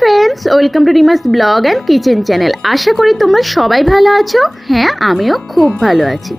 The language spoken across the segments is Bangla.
Friends welcome to Rima's blog and kitchen channel আশা করি তোমরা সবাই ভালো আছো। হ্যাঁ আমিও খুব ভালো আছি।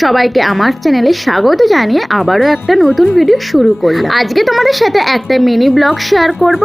সবাইকে আমার চ্যানেলে স্বাগত জানিয়ে আবারও একটা নতুন ভিডিও শুরু করলাম। আজকে তোমাদের সাথে একটা মিনি ব্লগ শেয়ার করব।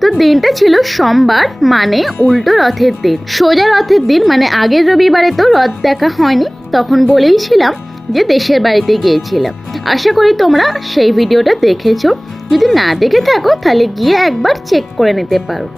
তো দিনটা ছিল সোমবার মানে উল্টো রথের দিন। সোজা রথের দিন মানে আগের রবিবারে তো রথ দেখা হয়নি। তখন বলেইছিলাম যে দেশের বাড়িতে গিয়েছিলাম। আশা করি তোমরা সেই ভিডিওটা দেখেছ। যদি না দেখে থাকো, তাহলে গিয়ে একবার চেক করে নিতে পারো।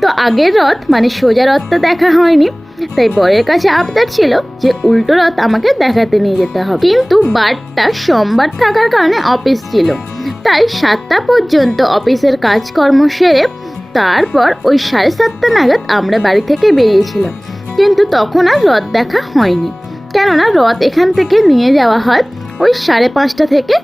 তো আগের রথ মানে সোজা রথটা দেখা হয়নি, তাই বরের কাছে আবদার ছিল যে উল্টো রথ আমাকে দেখাতে নিয়ে যেতে হবে। কিন্তু বারটা সোমবার থাকার কারণে অফিস ছিল। তাই সাতটা পর্যন্ত অফিসের কাজকর্ম সেরে তারপর ওই সাড়ে সাতটা নাগাদ আমরা বাড়ি থেকে বেরিয়েছিলাম। কিন্তু তখন আর রথ দেখা হয়নি। কেননা রথ এখান থেকে নিয়ে যাওয়া হয় ওই সাড়ে পাঁচটা থেকে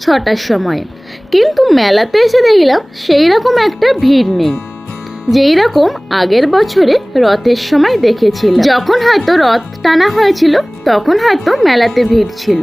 ছটার সময়। কিন্তু মেলাতে এসে দেখলাম সেই রকম একটা ভিড় নেই। যেই রকম আগের বছরে রথের সময় দেখেছিল যখন হয়তো রথ টানা হয়েছিল, তখন হয়তো মেলাতে ভিড় ছিল।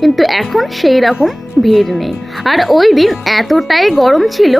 কিন্তু এখন সেই রকম ভিড় নেই। আর ওই দিন এতটাই গরম ছিল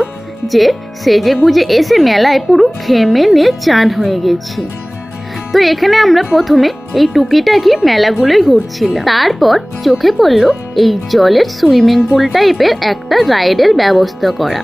যে সেজে গুজে এসে মেলায় পুরো ঘেমে নিয়ে চান হয়ে গেছি। তো এখানে আমরা প্রথমে এই টুকিটাকি মেলাগুলোই ঘুরছিলাম। তারপর চোখে পড়ল এই জলের সুইমিং পুল টাইপের একটা রাইডের ব্যবস্থা করা।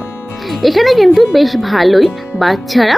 এখানে কিন্তু বেশ ভালোই বাচ্চারা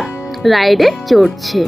রাইডে চড়ছে।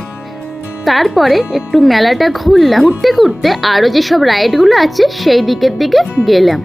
তারপরে একটু মেলাটা ঘুরলাম। ঘুরতে ঘুরতে আরও যেসব রাইডগুলো আছে সেই দিকের দিকে গেলাম।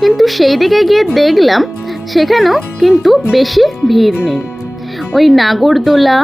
কিন্তু সেই দিকে গিয়ে দেখলাম সেখানেও কিন্তু বেশি ভিড় নেই। ওই নাগরদোলা,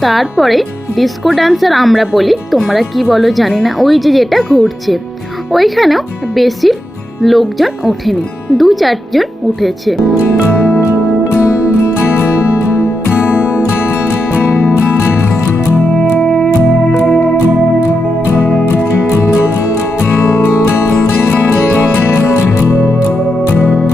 তারপরে ডিস্কো ডান্সার আমরা বলি, তোমরা কি বলো জানি না, ওই যে যেটা ঘুরছে। ওইখানেও বেশি লোকজন ওঠেনি দু চারজন উঠেছে।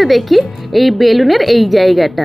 ঘুরতে দেখি এই বেলুনের এই জায়গাটা।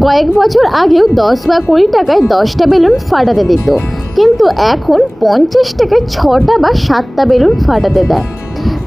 কয়েক বছর আগেও দশ বা কুড়ি টাকায় দশটা বেলুন ফাটাতে দিত। কিন্তু এখন পঞ্চাশ টাকায় ছটা বা সাতটা বেলুন ফাটাতে দেয়।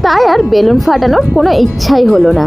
তাই আর বেলুন ফাটানোর কোনো ইচ্ছাই হলো না।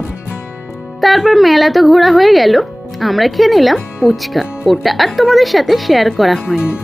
তারপর মেলা তো ঘোরা হয়ে গেল। আমরা খেয়ে নিলাম ফুচকা। ওটা আর তোমাদের সাথে শেয়ার করা হয়নি।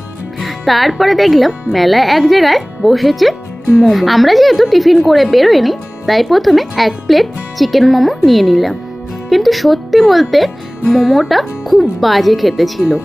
তারপরে দেখলাম মেলায় এক জায়গায় বসেছে মোমো। আমরা যেহেতু টিফিন করে বেরোয়নি, তাই প্রথমে এক প্লেট চিকেন মোমো নিয়ে নিলাম। কিন্তু সত্যি বলতে মোমোটা খুব বাজে খেতে ছিল।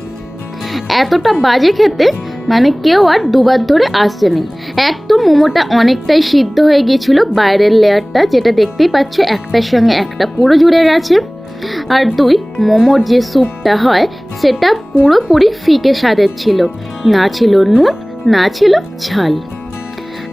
এতটা বাজে খেতে মানে কেউ আর দুবার ধরে আসছেনি এক তো মোমোটা অনেকটাই সিদ্ধ হয়ে গিয়েছিল বাইরের লেয়ারটা, যেটা দেখতেই পাচ্ছ একটার সঙ্গে একটা পুরো জুড়ে গেছে। আর দুই, মোমোর যে স্যুপটা হয়, সেটা পুরোপুরি ফিকে স্বাদের ছিল। না ছিল নুন, না ছিল ঝাল।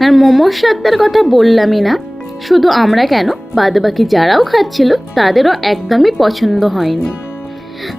আর মোমোর স্বাদের কথা বললামই না। শুধু আমরা কেন? বাদবাকি যারাও খাচ্ছিল, তাদেরও একদমই পছন্দ হয়নি।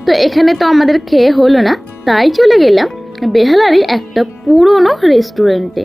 তো এখানে তো আমাদের খেয়ে হলো না, তাই চলে গেলাম বেহালারই একটা পুরনো রেস্টুরেন্টে।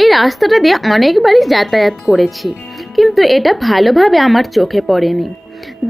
এই রাস্তাটা দিয়ে অনেকবারই যাতায়াত করেছি, কিন্তু এটা ভালোভাবে আমার চোখে পড়েনি।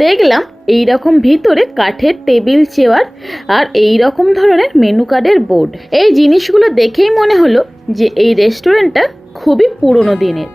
দেখলাম এই রকম ভিতরে কাঠের টেবিল, চেয়ার আর এই রকম ধরনের মেনু কার্ডের বোর্ড এই জিনিসগুলো দেখেই মনে হলো যে এই রেস্টুরেন্টটা খুবই পুরনো দিনের।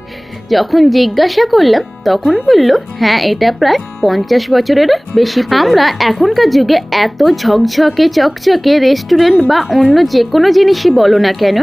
যখন জিজ্ঞাসা করলাম, তখন বলল হ্যাঁ এটা প্রায় পঞ্চাশ বছরেরও বেশি আমরা এখনকার যুগে এত ঝকঝকে, চকচকে রেস্টুরেন্ট বা অন্য যে কোনো জিনিসই বলো না কেন,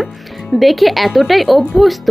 দেখে এতটাই অভ্যস্ত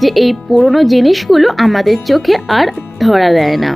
যে এই পুরনো জিনিসগুলো আমাদের চোখে আর ধরা দেয় না।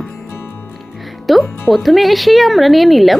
তো প্রথমে এসেই আমরা নিয়ে নিলাম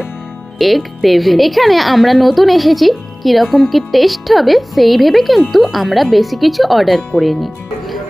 এগ টেবিল এখানে আমরা নতুন এসেছি, কীরকম কি টেস্ট হবে সেই ভেবে কিন্তু আমরা বেশি কিছু অর্ডার করিনি।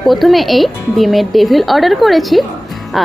প্রথমে এই ডিমের ডেভিল অর্ডার করেছি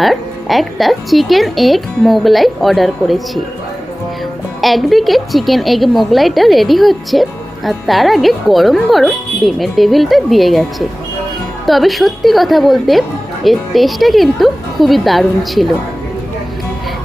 আর একটা চিকেন এগ মোগলাই অর্ডার করেছি। একদিকে চিকেন এগ মোগলাইটা রেডি হচ্ছে আর তার আগে গরম গরম ডিমের ডেভিলটা দিয়ে গেছে। তবে সত্যি কথা বলতে এর টেস্টটা কিন্তু খুবই দারুণ ছিল।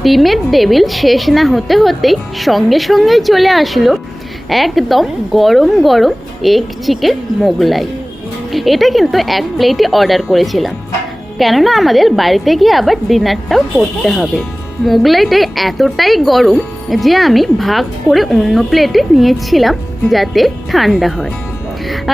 ডিমের ডেভিল শেষ না হতে হতেই সঙ্গে সঙ্গেই চলে আসলো একদম গরম গরম এগ চিকেন মোগলাই। এটা কিন্তু এক প্লেটই অর্ডার করেছিলাম। কেননা আমাদের বাড়িতে গিয়ে আবার ডিনারটাও করতে হবে। মোগলাইটাই এতটাই গরম যে আমি ভাগ করে অন্য প্লেটে নিয়েছিলাম যাতে ঠান্ডা হয়।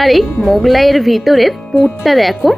আর এই মোগলাইয়ের ভিতরের পুরটা দেখো,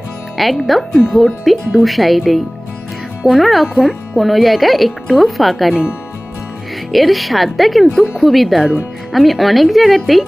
একদম ভর্তি দু সাইডেই কোনো রকম কোনো জায়গায় একটুও ফাঁকা নেই। এর স্বাদটা কিন্তু খুবই দারুণ। আমি অনেক জায়গাতেই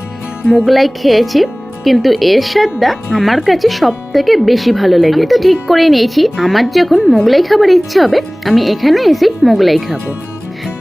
মোগলাই খেয়েছি, কিন্তু এর স্বাদটা আমার কাছে সব থেকে বেশি ভালো লাগে তো ঠিক করে নিয়েছি। আমার যখন মোগলাই খাবার ইচ্ছে হবে, আমি এখানে এসেই মোগলাই খাব।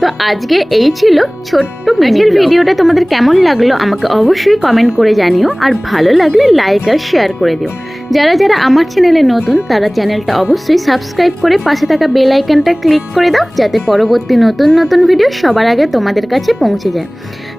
তো আজকে এই ছিল ছোট্ট আজকের ভিডিওটা। তোমাদের কেমন লাগল আমাকে অবশ্যই কমেন্ট করে জানিও। আর ভালো লাগলে লাইক আর শেয়ার করে দিও। যারা যারা আমার চ্যানেলে নতুন তারা চ্যানেলটা অবশ্যই সাবস্ক্রাইব করে পাশে থাকা বেল আইকনটা ক্লিক করে দাও যাতে পরবর্তী নতুন নতুন ভিডিও সবার আগে তোমাদের কাছে পৌঁছে যায়।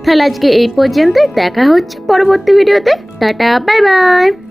তাহলে আজকে এই পর্যন্তই। দেখা হচ্ছে পরবর্তী ভিডিওতে টাটা বাই বাই